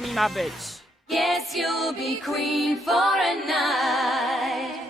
nami ma być. Yes, you'll be queen for a night.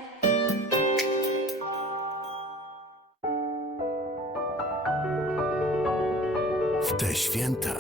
W te święta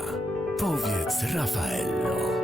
powiedz Raffaello.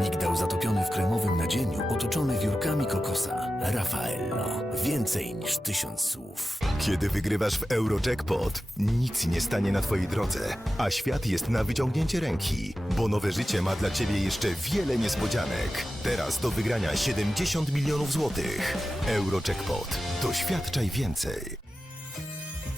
Migdał zatopiony w kremowym nadzieniu, otoczony wiórkami kokosa. Raffaello. Więcej niż tysiąc słów. Kiedy wygrywasz w Eurojackpot, nic nie stanie na Twojej drodze, a świat jest na wyciągnięcie ręki, bo nowe życie ma dla Ciebie jeszcze wiele niespodzianek. Teraz do wygrania 70 milionów złotych. Eurojackpot. Doświadczaj więcej.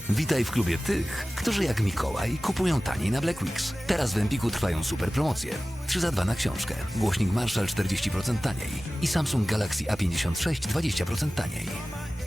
Witaj w klubie tych, którzy jak Mikołaj kupują taniej na Black Weeks. Teraz w Empiku trwają super promocje. 3 za 2 na książkę, głośnik Marshall 40% taniej i Samsung Galaxy A56 20% taniej.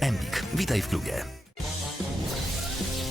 Empik, witaj w klubie.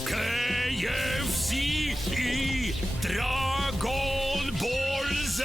KFC i Dragon Ball Z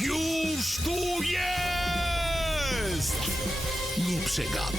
już tu jest! Nie przegap.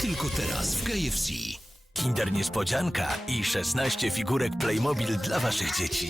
Tylko teraz w KFC. Kinder Niespodzianka i 16 figurek Playmobil dla Waszych dzieci.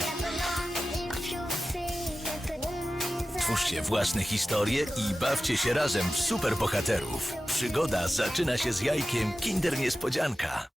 Twórzcie własne historie i bawcie się razem w superbohaterów. Przygoda zaczyna się z jajkiem Kinder Niespodzianka.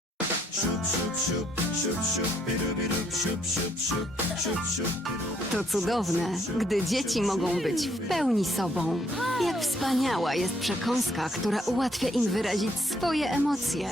To cudowne, gdy dzieci mogą być w pełni sobą. Jak wspaniała jest przekąska, która ułatwia im wyrazić swoje emocje.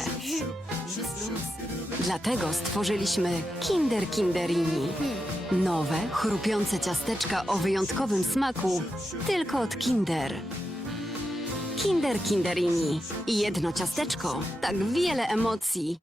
Dlatego stworzyliśmy Kinder Kinderini. Nowe, chrupiące ciasteczka o wyjątkowym smaku tylko od Kinder. Kinder Kinderini. Jedno ciasteczko, tak wiele emocji.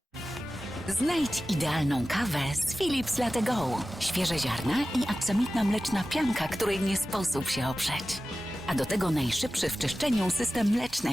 Znajdź idealną kawę z Philips Latte Go. Świeże ziarna i aksamitna mleczna pianka, której nie sposób się oprzeć. A do tego najszybszy w czyszczeniu system mleczny.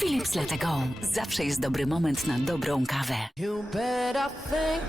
Philips Latte Go. Zawsze jest dobry moment na dobrą kawę. You better think,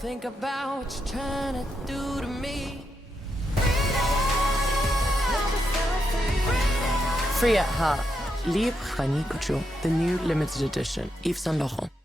think about what you're trying to do to me. Free at heart. Fanny Couture, the new limited edition. Yves Saint Laurent.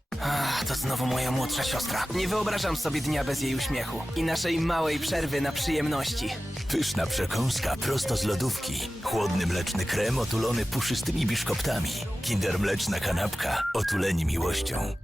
To znowu moja młodsza siostra. Nie wyobrażam sobie dnia bez jej uśmiechu i naszej małej przerwy na przyjemności. Pyszna przekąska prosto z lodówki. Chłodny mleczny krem otulony puszystymi biszkoptami. Kinder mleczna kanapka otuleni miłością.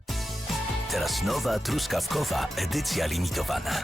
Teraz nowa truskawkowa edycja limitowana.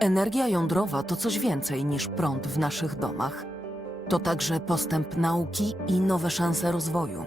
Energia jądrowa to coś więcej niż prąd w naszych domach. To także postęp nauki i nowe szanse rozwoju.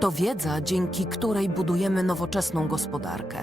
To wiedza, dzięki której budujemy nowoczesną gospodarkę.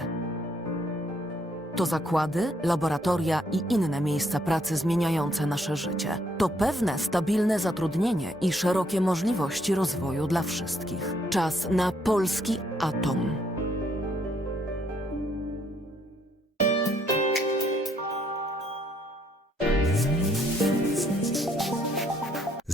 To zakłady, laboratoria i inne miejsca pracy zmieniające nasze życie. To pewne, stabilne zatrudnienie i szerokie możliwości rozwoju dla wszystkich. Czas na polski atom.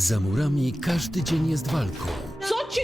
Za murami każdy dzień jest walką. Co ci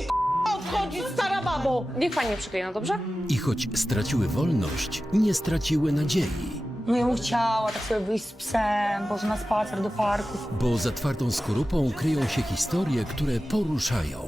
odchodzi, stara babo? Niech pani nie przykleja, no dobrze? I choć straciły wolność, nie straciły nadziei. No ja bym chciała tak sobie wyjść z psem, poszła na spacer do parku. Bo za twardą skorupą kryją się historie, które poruszają.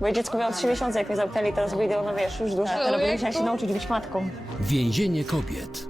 Moje dziecko miało 3 miesiące, jak mnie zamknęli, teraz wyjdę, no wiesz, już duże, ale będę musiała się nauczyć być matką. Więzienie kobiet.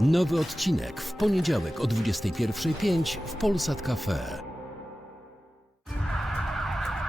Nowy odcinek w poniedziałek o 21.05 w Polsat Cafe.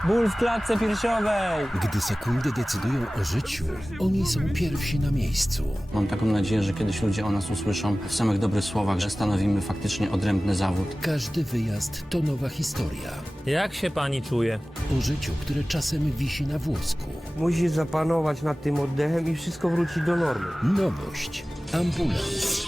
Ból w klatce piersiowej! Gdy sekundy decydują o życiu, oni są pierwsi na miejscu. Mam taką nadzieję, że kiedyś ludzie o nas usłyszą w samych dobrych słowach, że stanowimy faktycznie odrębny zawód. Każdy wyjazd to nowa historia. Jak się pani czuje? O życiu, które czasem wisi na włosku. Musisz zapanować nad tym oddechem i wszystko wróci do normy. Nowość. Ambulans.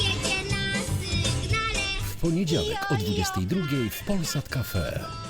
W poniedziałek o 22.00 w Polsat Cafe.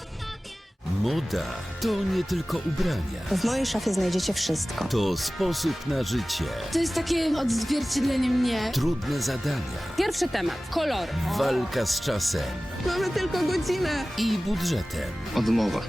Moda to nie tylko ubrania. W mojej szafie znajdziecie wszystko. To sposób na życie. To jest takie odzwierciedlenie mnie. Trudne zadania. Pierwszy temat. Kolory. Walka z czasem. Mamy tylko godzinę. I budżetem. Odmowa.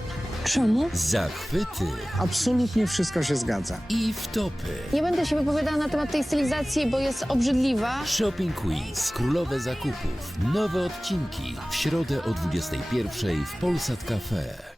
Czemu? Zachwyty. Absolutnie wszystko się zgadza. I wtopy. Nie będę się wypowiadała na temat tej stylizacji, bo jest obrzydliwa. Shopping Queens. Królowe zakupów. Nowe odcinki. W środę o 21.00 w Polsat Cafe.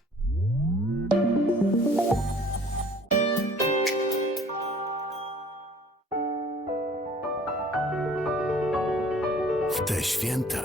W te święta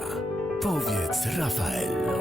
powiedz Raffaello.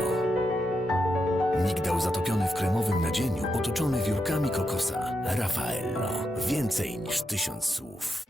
Migdał zatopiony w kremowym nadzieniu, otoczony wiórkami kokosa. Raffaello. Więcej niż tysiąc słów.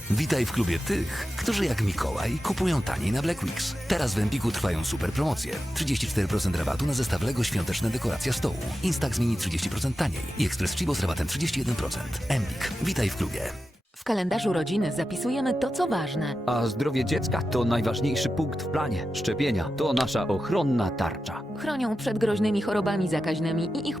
Witaj w klubie tych, którzy jak Mikołaj kupują taniej na Black Weeks. Teraz w Empiku trwają super promocje. 34% rabatu na zestaw Lego świąteczne dekoracja stołu. Instax Mini 30% taniej i Express Chibo z rabatem 31%. Empik. Witaj w klubie. W kalendarzu rodziny zapisujemy to, co ważne. A zdrowie dziecka to najważniejszy punkt w planie. Szczepienia to nasza ochronna tarcza. Chronią przed groźnymi chorobami zakaźnymi i ich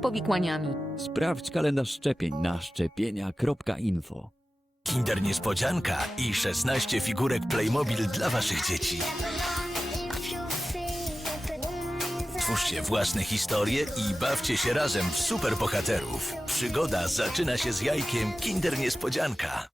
powikłaniami. Sprawdź kalendarz szczepień na szczepienia.info. Kinder Niespodzianka i 16 figurek Playmobil dla waszych dzieci. Twórzcie własne historie i bawcie się razem w superbohaterów. Przygoda zaczyna się z jajkiem Kinder Niespodzianka.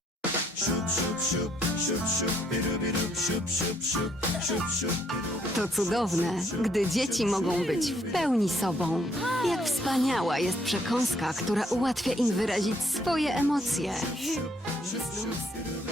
To cudowne, gdy dzieci mogą być w pełni sobą. Jak wspaniała jest przekąska, która ułatwia im wyrazić swoje emocje.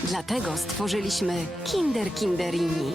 Dlatego stworzyliśmy Kinder Kinderini.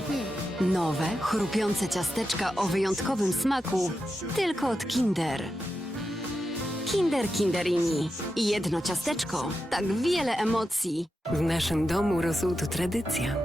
Nowe, chrupiące ciasteczka o wyjątkowym smaku tylko od Kinder. Kinder Kinderini. Jedno ciasteczko, tak wiele emocji. W naszym domu rosół to tradycja.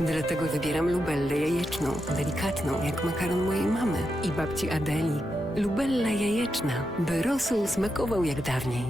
Dlatego wybieram lubellę jajeczną, delikatną jak makaron mojej mamy i babci Adeli. Lubella jajeczna, by rosół smakował jak dawniej.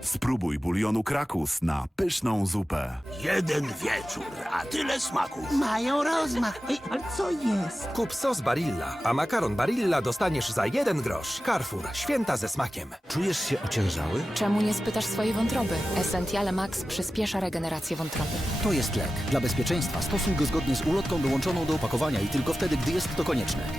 Spróbuj bulionu Krakus na pyszną zupę. Jeden wieczór, a tyle smaków. Mają rozmach. Ej, ale co jest? Kup sos Barilla, a makaron Barilla dostaniesz za jeden grosz. Carrefour, święta ze smakiem. Czujesz się ociężały? Czemu nie spytasz swojej wątroby? Essentiale Max przyspiesza regenerację wątroby. To jest lek. Dla bezpieczeństwa stosuj go zgodnie z ulotką dołączoną do opakowania i tylko wtedy, gdy jest to konieczne. W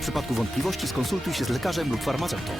przypadku wątpliwości skonsultuj się z lekarzem lub farmaceutą.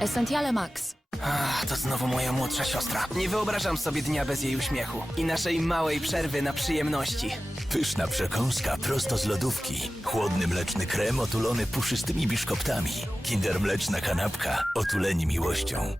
Essentiale Max. Ach, to znowu moja młodsza siostra. Nie wyobrażam sobie dnia bez jej uśmiechu i naszej małej przerwy na przyjemności. Pyszna przekąska prosto z lodówki. Chłodny mleczny krem otulony puszystymi biszkoptami. Kinder mleczna kanapka otuleni miłością.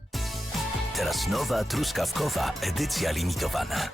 Teraz nowa truskawkowa edycja limitowana.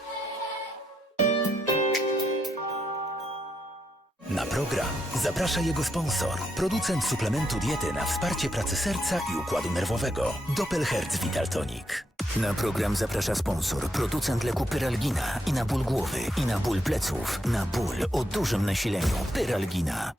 Na program zaprasza jego sponsor, producent suplementu diety na wsparcie pracy serca i układu nerwowego, Doppelherz Vital Tonic. Na program zaprasza sponsor, producent leku Pyralgina i na ból głowy, i na ból pleców, na ból o dużym nasileniu, Pyralgina.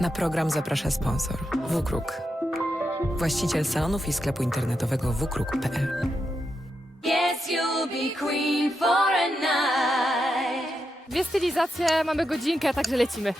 Na program zaprasza sponsor Wukruk. Właściciel salonów i sklepu internetowego wukruk.pl Yes, you'll be queen for a night. Dwie stylizacje, mamy godzinkę, także lecimy.